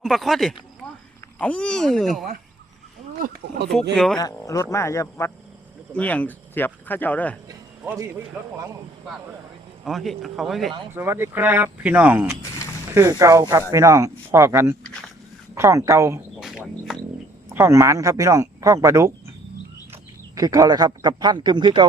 เอาปลาคอดดิเอ้าฟุกเดียววะรถมาอย่าวัดเงี่ยงเสียบข้าเจ้าเด้อโอ้พี่พี่รถของหลังบ้านอ๋อพี่เขาไว้พี่สวัสดีครับพี่น้อง คือเก่าครับพี่น้องพ่อกันข้องเก่าข้องหมันครับพี่น้องข้องปลาดุก คือเก่าเลยครับกับพันกึมคือเก่า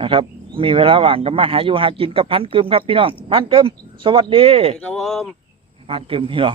นะครับ มีเวลาว่างก็มาหาอยู่หากินกับพันกึมครับพี่น้องพันกึมสวัสดีครับผม พันกึมพี่น้อง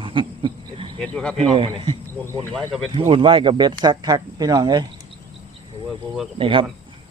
เห็ดอยู่ครับพี่น้องมาเนี่ยมุนมุนไว้กับเบ็ดวุ่นวายกับเบ็ดซักคักพี่น้องเอ้ยเวิร์กเวิร์กนี่ครับ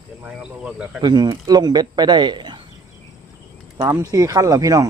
เห็นไหมครับเวิร์กแล้วครับเพึ่งลงเบ็ดไปได้สามสี่ขั้นแล้วพี่น้อง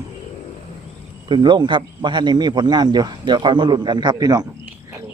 เพึ่งลงครับว่าท่านนี้มีผลงานอยู่เดี๋ยวคอยมาลุ้นกันครับ พี่น้อง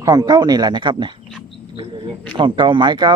ของเก้านี่แหละนะครับเนี่ยของเก่าไม้เก่า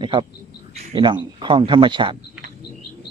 นี่ครับ พี่น้องของธรรมชาติ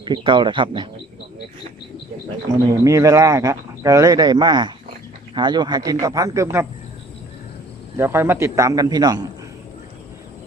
พริกเก่าแหละครับเนี่ยมันนี้มีเวลาครับก็เลยได้มา หาอยู่หากินกับพันเกิมครับ เดี๋ยวคอยมาติดตามกันพี่น้อง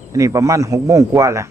อันนี้ประมาณหกโมงกว่าแหละ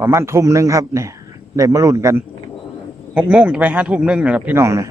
ประมาณทุ่มหนึงครับเนี่ยได้มาลุ้นกันหกโมงจะไปห้าทุ่มหนึงนะครับพี่น้องเนี่ย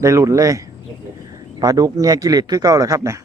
ได้ลุ้นเลยปลาดุกเงียกิเลสคือเก่าแหละครับเนี่ย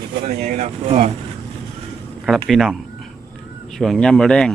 นี่ก็เป็นยังไงนะตัวครับพี่น้องช่วงย่ำแรง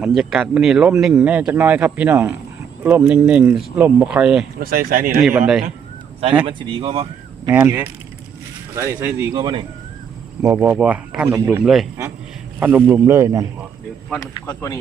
บรรยากาศมันนี่ล่มนิ่งแน่จักหน้อยครับพี่น้องล่มนิ่งๆล่มบ่ค่อยมันใส่สายนี่นี่บันได สายนี่มันสีดีกว่าปะแมนดีไหมสายนี่ใส่ดีกว่าปะเนี่ยบ่บ่บ่พันดุมๆเลยฮะพันดุมๆเลยนั่นเดี๋ยวพันพันตัวนี้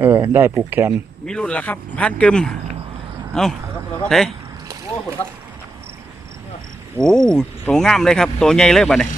เออ ได้ผูกแขน มีรุ่นแล้วครับ พันกึมเอาเฮ้โอ้โหครับโอ้ตัวงามเลยครับ ตัวใหญ่เลยบัดนี้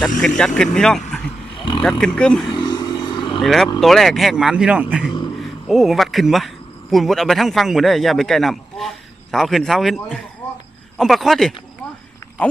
จัดขึ้นจัดขึ้นพี่น้อง จัดขึ้นกึมนี่แหละครับ ตัวแรกแหกหมันพี่น้อง โอ้วัดขึ้นวะปุ่นวุดเอาไปทั้งฟังหมดเลยอย่าไปใกล้น้ำสาวขึ้นสาวขึ้น เอาปลาคอดดิเอา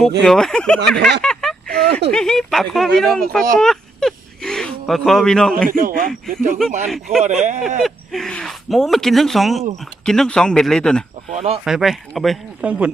ฟุกเดียววะมันเหรอปลาคอพี่น้องปลาคอปลาคอพี่น้องเจ้าวะเจ้าก็มันก็เด้โมมันกินทั้งสองกินทั้งสองเบ็ดเลยตัวน่ะคอเนาะไปไปเอาไปทั้งผุน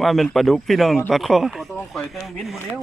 ว่าเป็นปลาดุกพี่น้องปลาคอก็ต้องข่อยเต้นวินคนเดียว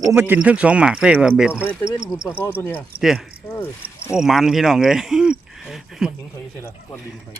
โอ้มันกินทั้งสองหมากเลยว่าเบ็ดข่อยเต้นวินคุณปลาคอตัวเนี้ยเตี้ยเออโอ้มันพี่น้องเลย ก้อนหินข่อยเสร็จแล้วก้อนดินข่อย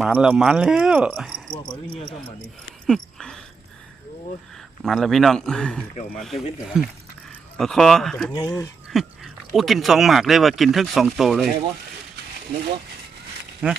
มันแล้วมันแล้วกลัวข่อยเหี้ยซ้ำบัดนี้มันแล้วพี่น้องเกี่ยวมันเต้นวินเหรอปลาคอจะเป็นไงโอ้กินสองหมากเลยว่ากินทั้งสองโตวเลยใช่ปะนึกว่าฮะ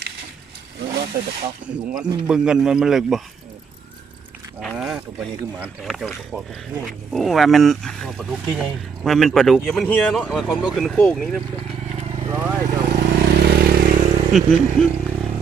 นึกว่าใส่ตะกร้าถุงมันเบิ่งกันมันมันเลิกบ่อ่าตัวนี้คือหมานแต่ว่าเจ้าตะกร้าทุกพวกโอ้ว่ามันปลาดุกที่ไงว่ามันปลาดุกอย่ามันเฮียเนาะว่าคนเราขึ้นโคกนี้เรียบร้อยเจ้า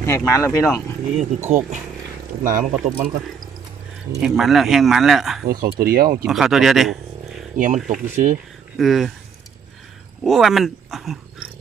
แหกมันแล้วพี่น้องนี่คือโคกหนามันก็ตบมันก็แหกมันแล้วแหกมันแล้วโอ้ยเขาตัวเดียวกินเอาเข้าตัวเดียวดิเงี้ยมันตกซื้อเออโอ้ว่ามัน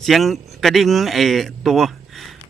เสียงกระดิ่งไอ้ตัว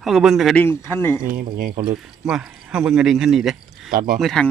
เขาก็เบิ่งแต่กระดิ่งท่านนี่นี่บางอย่างเขาเลิกว่าเขาเบิ่งกระดิ่งท่านนี่เด้ตัดบ่มือทาง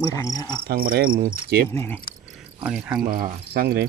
มือทางนะเอาทางมาได้มือเจ็บนี่นี่เอานี่ทางมาสร้างเลย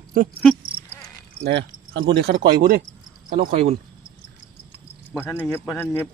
เนี่ยขันพูดดิขันก่อยพูดดิขันต้องก่อยคุณ บ่ท่านนี่เย็บบ่ท่านเย็บ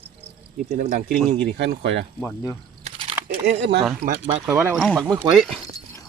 ยิบเต็มดังกลิ้งยิงกินขันก่อยนะบ่อนอยู่เอ๊ะเอ๊ะมาก่อนมาบาข่อยว่าแล้วเอ้าปักมือข่อย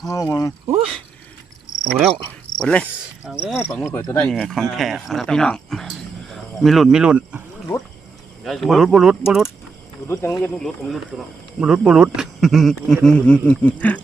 โอ้บ่โอ้แล้วบ่เลยเอาเอ้ยปักมือข่อยตัวได้นี่ของแท้เอาละพี่น้องมีหลุดมีหลุดรุดบ่หลุดบ่หลุดบ่หลุดรุดยังยังรุดผมรุดตัวเนาะบ่หลุดบ่หลุด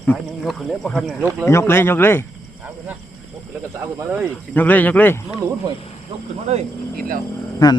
ไปยังยกขึ้นเลยบ่คันเนี่ยยกเลยยกเลยยกเลยเอาขึ้นนะยกขึ้นแล้วก็สาวขึ้นมาเลยยกเลยยกเลยมันหลุดห่วยยกขึ้นมาเลยกินแล้วนั่น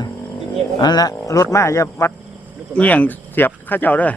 น่ะกินเงี้ยนั่นแหละรถมาอย่าวัดเงี่ยงเสียบข้าเจ้าเด้อ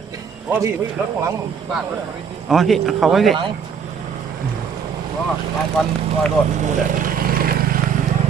โอ้พี่พี่รถของหลังบ้านเลยอ๋อพี่เขาไว้พี่อ๋อบางวันลอยรถดูเลย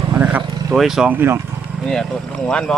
เอานะครับ ตัวที่สองพี่น้องนี่ตัวหมู่บ้านบ่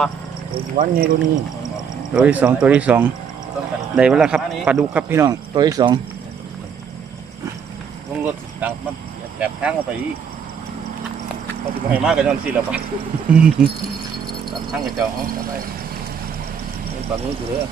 หมู่บ้านไงตัวนี้ตัวที่สองตัวที่สองต้องกันได้เวลาครับปลาดุกครับพี่น้องตัวที่สองลงรถดังมันแบบทางเอาไปอีกเขาจะมาให้มากกับจอนสิแล้วป่ะ แบบทางกับเจ้าเขาจะไปเป็นปากมือกูเด้อ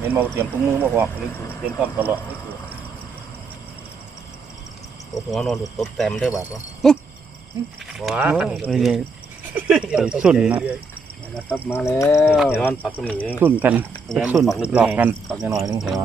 เห็นบอกเตรียมถุงมือบอกว่านี่คือเตรียมพร้อมตลอดนี่คือตบหัวนอนหลุดตบแต้มได้แบบว่าว้าโอ้ยนี่สุ่นนะนะครับมาแล้วเดี๋ยวนอนปักตรงนี้เลยสุ่นกันสุ่นหลอกกันปักหน่อยนึงเห็นไหม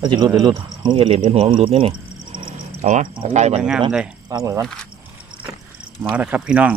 ก็จะรุดเดี๋ยวรุดมึงอย่าเหรียญเป็นหัวมึงรุดนี่นี่เอาวะตะไคร้บันงามนะเลยตั้งไว้ก่อนมาแล้วครับพี่น้อง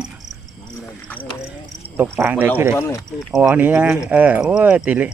ตกปางได้คือได้เราเนี่ยเอาอันนี้นะเออโอ้ยติเลย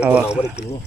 เอาเราไม่ได้กินนี่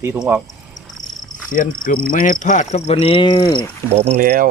ตีถุงออกเซียนกึ่มไม่ให้พลาดครับวันนี้ บอกมึงแล้ว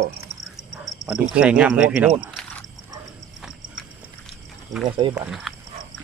ปลาดุกใส่งามเลยพี่น้องมึงก็ใส่บัตร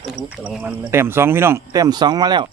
โอ้โหกำลังมันเลยเต็มสองพี่น้องเต็มสองมาแล้ว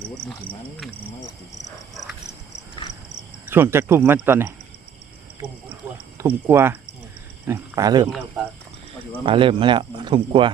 รู้ว่ามันสิมันมันก็สิช่วงจักทุ่มมาตอนนี้ตุ้มกลัวทุ่มกว่า นี่ปลาเริ่มแล้วปลาปลาเริ่มมาแล้วทุ่มกว่า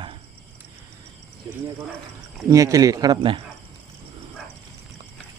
เงียกิริตครับเนี่ย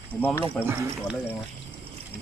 ผมมองมันลงไปเมื่อกี้ก่อนแล้วยังไง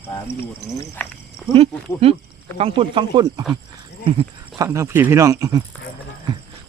ปลามันอยู่ทางนี้ฟังพุ่นฟังพุ่นฟังทางพี่พี่น้อง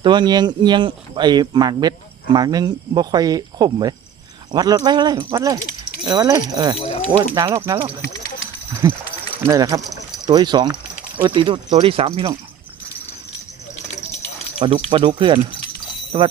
ตัวเงียงเงียงไอหมากเบ็ดหมากหนึงบ่ค่อยคมเลยวัดรถไว้เลยวัดเลยเออวัดเลยเออโอ้ยนานลอกนานลอกนี่แหละครับ ตัวที่สองโอ้ยตีตัวตัวที่สามพี่น้อง ปลาดุกปลาดุกเพื่อนแต่ว่า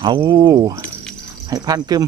เอาให้พันกึม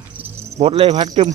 บดเลยพันกึม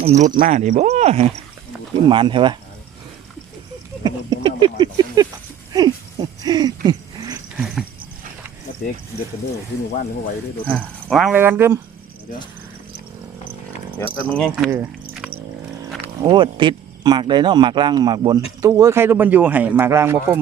มันหลุดมาดิบ่คือหมันใช่ปะมาเด็กเด็กกันด้วยที่หมู่บ้านนี่มาไว้ด้วยดูอะวางเลยกันกึมเดี๋ยวแต่มึงไงเออ โอ้ติดหมากใดเนาะหมากล่างหมากบน ตู้เอ้ยใครต้องบรรยูให้หมากล่างบ่คม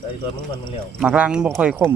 ใส่ตัวมึงมันมันแล้วหมากล่างบ่ค่อยคม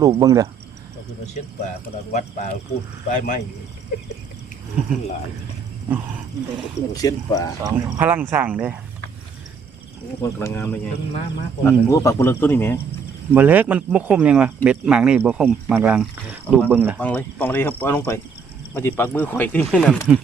ลูกเบิ่งเด้อเราคือมาเช็ดป่าพลังวัดป่าพูดปลายไม้อยู่หลายเช็ดป่าพลังสร้างเด้คนกำลังงามเลยไงต้นมามาปากบัวปากบุเลิกตัวนี้ไหมบ่เลิกมันบ่คมยังวะเบ็ดหมากนี่บ่คมหมากล่างดูเบิ่งล่ะปังเลยปังเลยครับปล่อยลงไปมาจิปักมือข่อยขึ้นเพื่อนนั่นคือ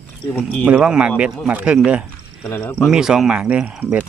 เมื่อกี้มันว่างหมากเบ็ดหมากเทิงเด้ออะไรแล้วมันมีสองหมากเด้อเบ็ด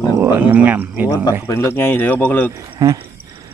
โอ้ยงามๆพี่น้องปักเอ้ยเป็นเลิกไงเดี๋ยวบอกเลิกฮะ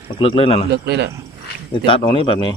ปักเลิกเลยน่ะนะเลิกเลยแหละนี่ตัดเอานี้แบบนี้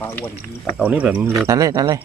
ปลาอ้วนตัดเอานี้แบบนี้เลิกตัดเลยตัดเลย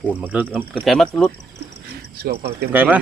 ปูนมักเลิกเอากระจายมัดรุดเสือเขาเต็มไก่ปะ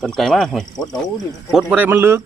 กันไก่มากเลยโคตรเอาดิปดบ่ได้มันลึก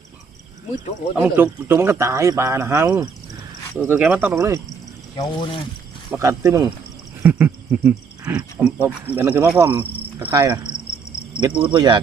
มือโจ๊กเอามันจุกจุกมันก็ตายบานะฮะมึงเออกระแกมัดตัดออกเลยเจ้านะมากัดที่มึงเอาเอาเป็นนั่นคือมาพร้อมตะไคร่นะเบ็ดพูดว่าอยาก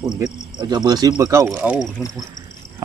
ปุ่นเบ็ดเอาจะเบอร์สิบเบอร์เก้าเอา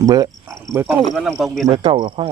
เบอร์เบอร์กล้องเก้าเป็นมันนำกล้องเบ็ดเบอร์เก้ากับพ่อ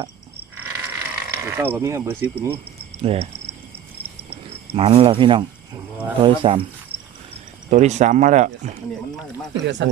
เบอร์เก้าก็มีเบอร์สิบก็มีเด้หมันแล้วพี่น้อง ตัวที่สามตัวที่สามมาแล้วอันนี้มันมากมากเรือสั่น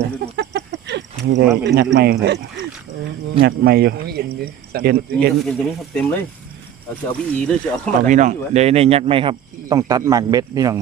นี่เลยยัดไม่เลยยัดไม่อยู่เย็นดิสั่นเย็นเย็นเย็นจะมีครับเต็มเลย เอาจะเอาบีอีหรือจะเอาธรรมเอาดาพี่น้องเดี๋ยวในยัดไม่ครับ ต้องตัดหมากเบ็ดพี่น้อง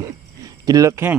กินเลิกแห้ง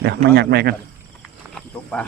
เดี๋ยวมายัดไม่กันตกปลา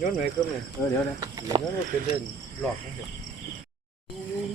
ย้อนไหนก็ไม่เออเดี๋ยวนะย้อนว่าเป็นเล่นหลอกนะเดี๋ยว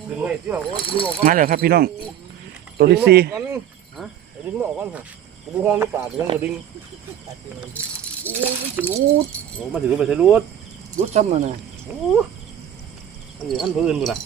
ดึงไว้ที่ว่าโอ้ยดึงออกก่อนมาแล้วครับพี่น้อง ตัวที่สี่ฮะดึงไม่ออกก่อนค่ะกูห้องหรือเปล่าไปยังกระดิ่งโอ้ยมันจะรูดโอ้มันถือไปใส่รูดรุดซ้ำมานะโอ้มันอยู่ท่านเพื่อนกูนะ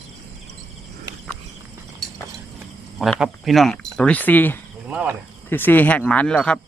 เอาละครับ พี่น้องตัวที่สี่มันมาวันเนี่ยที่สี่แหกหมันแล้วครับ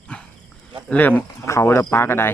เริ่มเขาแล้วปลากระได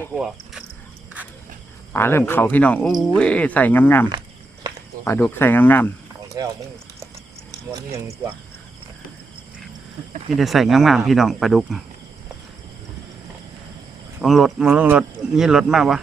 ปลาเริ่มเขาพี่น้องโอ้ยใส่งามๆปลาดุกใส่งามของแถวมึงมวนนี่ยังดีกว่าๆนี่ได้ใส่งามๆพี่น้องปลาดุกลงรถมาลงรถนี่รถมากวะ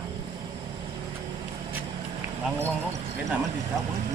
วางลงวางลงเป็นหนามันติดแล้วมึง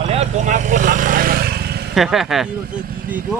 ดูพอแล้วตัวมากูหลับตายดีเราซื้อกี่ดีดู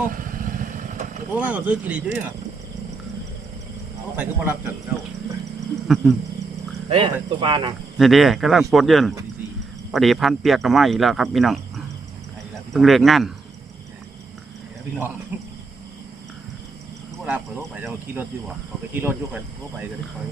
ตัวมาก็ซื้อกี่ดีด้วยน่ะเอาไปก็มารับกันแล้วเฮ้ยตัวปลาน่ะนี่เด้กำลังปลดเยินพอดีพันเปียกก็มาอีกแล้วครับพี่น้องเพิ่งเลิกงานพี่น้องเวลาเปิดรถไปจะขี่รถอยู่บ่เขาไปขี่รถอยู่กันรถไปก็ได้คอย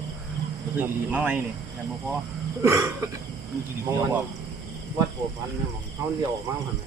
ซื้อกี่ดีมาไหมนี่กันบ่พอมีกี่ดีมองเดียวมันบ่ วัดหัวพันนะมองเขาเลี้ยวออกมาหันไหม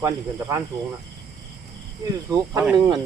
ก้อนที่ขึ้นสะพานสูงนะนี่สูงพันหนึ่งอัน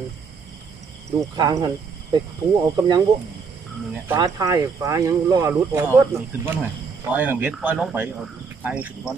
ดูคางหันไปถูเอากำยังบุมึงเนี่ยฟ้าท้ายฟ้ายังล่อรุดอปอกล่เบิดอยขึ้นก้อนหน่อยปล่อยหนังเบ็ดปล่อยลงไปเอาไทยขึ้นก้อน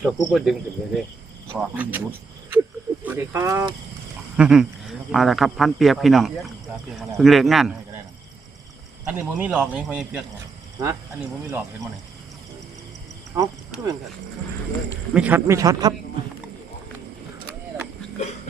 เจ้ากูก็ดึงขึ้นเลยเด้ขอไม่ถึงรุดสวัสดีครับมาแล้วครับ พันเปียกพี่น้องเพิ่งเลิกงานอันนี้มันมีหลอกนี่พอยังเปียกฮะอันนี้มันมีหลอกเห็นมั้ยอ เอ้าคือเป็นกันมีช็อตมีช็อตครับ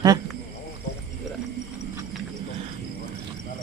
ฮะ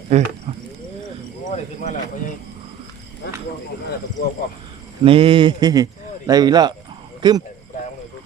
เออโอ้ได้ขึ้นมาแล้วก็ยังนะขึ้นมาแล้วตะกัวออกนี่ได้อีกแล้วกึม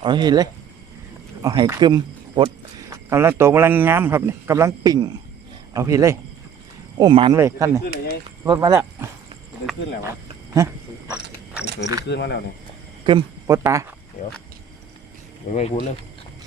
เอาให้เลยเอาให้กึมปลดกำลังโตกำลังงามครับนี่กำลังปิ่งเอาพี่เลย โอ้หมันเลยขั้นนี่ขึ้นเลยยังรถมาแล้ว ได้ขึ้นแล้ววะฮะเออได้ขึ้นมาแล้วนี่ กึมปลดตาเดี๋ยวไว้พูดเลย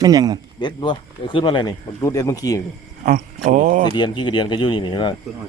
ไม่นหยังนั่นเด็ดด้วยได้ขึ้นมาเลยนี่มันดูดเด็ดเมื่อกี้นี่เอาโอ้กระเดียนขี้กระเดียนก็อยู่นี่นี่ว่าตัวหน่อย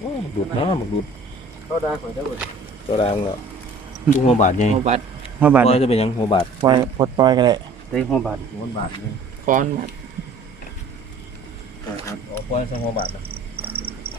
โอ้มันดูดเนาะมันดูดเขาด่าข่อยได้บ่ตัวแดงแล้วดูหัวบาดไงหัวบาดมาบาดปล่อยนี่จะเป็นหยังหัวบาดปล่อยปลดปล่อยกันเลยได้หัวบาดหัวบาดเลยคอนบาดครับอ๋อปล่อยซะหัวบาดนะ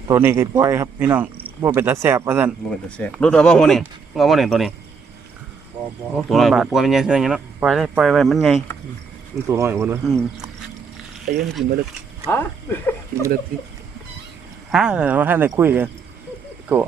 ตัวนี้ก็ปล่อยครับพี่น้องบ่เป็นตาแสบว่าซั่นมันเป็นตัวแซ่บดูตัวบ่หัวนี่เอาบ่เนี่ยตัวนี้บ่บ่ โอ้ตัวน้อยปล่อยเป็นยังไงใช่ไหมเนาะปล่อยเลยปล่อยไว้มันไงมันตัวน้อยคนวะอืมไอ้ยังกินมาลึกฮะกินมาลึกสิฮะว่าท่านได้คุยกันโกะ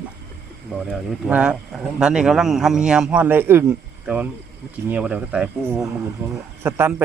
บอกแล้วอยู่ตัวมาท่านนี้กำลังทำเฮียมฮ้อนเลยอึ่งแต่มันมันกินเงี้ยว่าเดี๋ยวก็ตายผู้หกหมื่นพวกนี้สตันไป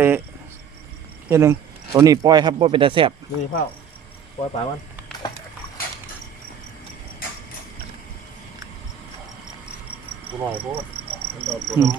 เทียหนึงตัวนี้ปล่อยครับบ่เป็นตาแสบดูสิเผาปล่อยปลามันตัวน้อยพวกมันโดน ตัวน้ำ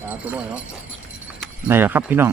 ปลาตัวน้อยเนาะนี่แหละครับพี่น้อง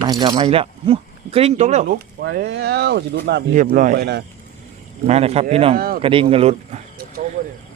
มาอีกแล้วมาอีกแล้วหูกระดิ่งตกแล้วลุกไปแล้วสิดูดน้ำเรียบร้อยไปนะมาเลยครับพี่น้องกระดิ่งกระลุด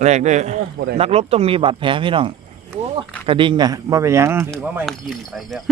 แรกเด้อบ่ได้นักรบต้องมีบาดแผลพี่น้องโอ้ กระดิ่งอะบ่เป็นหยังซื้อมาใหม่กินไปแล้ว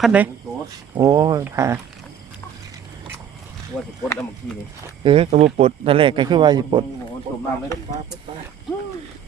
ขั้นไหนโอ้โหโอ้ยพาว่าสิกดแล้วเมื่อกี้นี่เออกระบุปลดตอนแรกก็คือว่าสิปลดจมน้ำเลยปลาปลา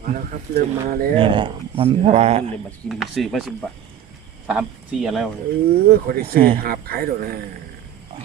มาแล้วครับเริ่มมาแล้นี่วแหละมันว่าเดี๋ยวมากินซื้อมาสิบบาทสามสี่อะไรวะเออขอได้ซื้อหาบขายดอกนะ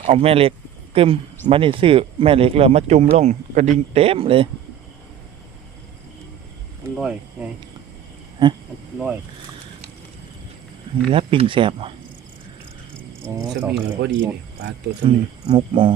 เอาแม่เหล็กกึมบัดนี้ซื้อแม่เหล็กแล้วมาจุ่มลงกระดิ่งเต็มเลยมันร้อยไง ฮะมันร้อยนี่แหล้วปิ่งแสบอ๋อสมีมันพอดีนี่ปลาตัวสอืมีมมุกหมอ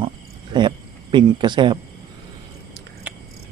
แสบปิ่งกระแสบ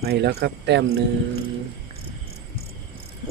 ไม่แล้วครับ แต้มหนึ่ง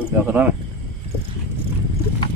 เดี๋ยวกันว่า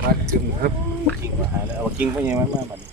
ปลาจึมครับกิ้งมาหายแล้วเอากิ้งไปยังไงมาบัดนี้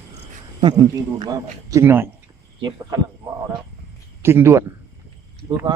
เอากิ้งดูดมาบัดนี้กิ่งหน่อยเก็บขั้นหลังมาเอาแล้วกิ่งด่วนดูดมา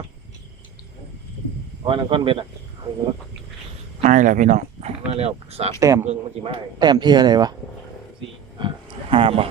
เอาไว้นั่นก้อนเบ็ดอะเอา ไว้ให้แหละพี่น้อง มาแล้วสามแต้มเพิ่งมันกี่มาแต้มที่อะไรวะสี่อ่าหาบ่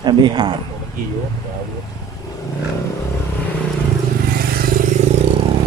แต้มที่หาเมื่อกี้อยู่เดี๋ยวเอาอยู่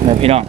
เลยพี่น้อง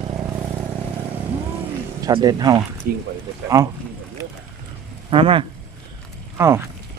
ช็อตเด็ดเฮากิ้งไปแต่แต่เอากิ้งไปเยอะมามาเอ้า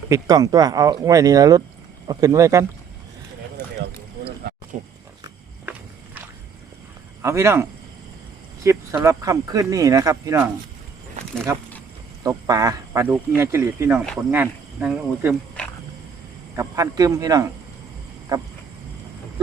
ปิดกล่องตัว เอาไว้นี่ละรถเอาขึ้นไว้กัน ไหนไม่ได้เดี๋ยวอยู่เอาพี่น้อง คลิปสำหรับค่ำขึ้นนี่นะครับ พี่น้องนี่ครับ ตกปลาปลาดุกเมียจริตพี่น้องผลงานนั่งหูตึมกับพันกึมพี่น้องกับ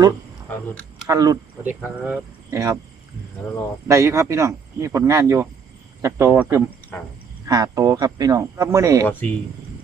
ลุดเอาหลุดพันลุดสวัสดีครับนี่ครับแล้วรอ ได้อยู่ครับพี่น้อง มีผลงานอยู่ จากโตวกึมอ่าหาโตวครับพี่น้องครับมื้อนี้ ตัวสี่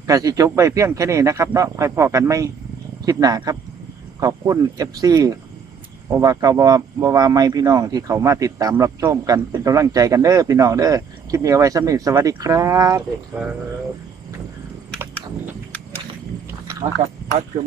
กสิจบไปเพียงแค่นี้นะครับเนาะค่อยพอกันไม่คลิปหนาครับ ขอบคุณ FC โอบาเกาบาวาบาวาไม่พี่น้องที่เขามาติดตามรับชมกันเป็นกำลังใจกันเด้อพี่น้องเด้อคลิปนี้เอาไว้สำหรับสวัสดีครับสวัสดีครับ มากับพัดกึม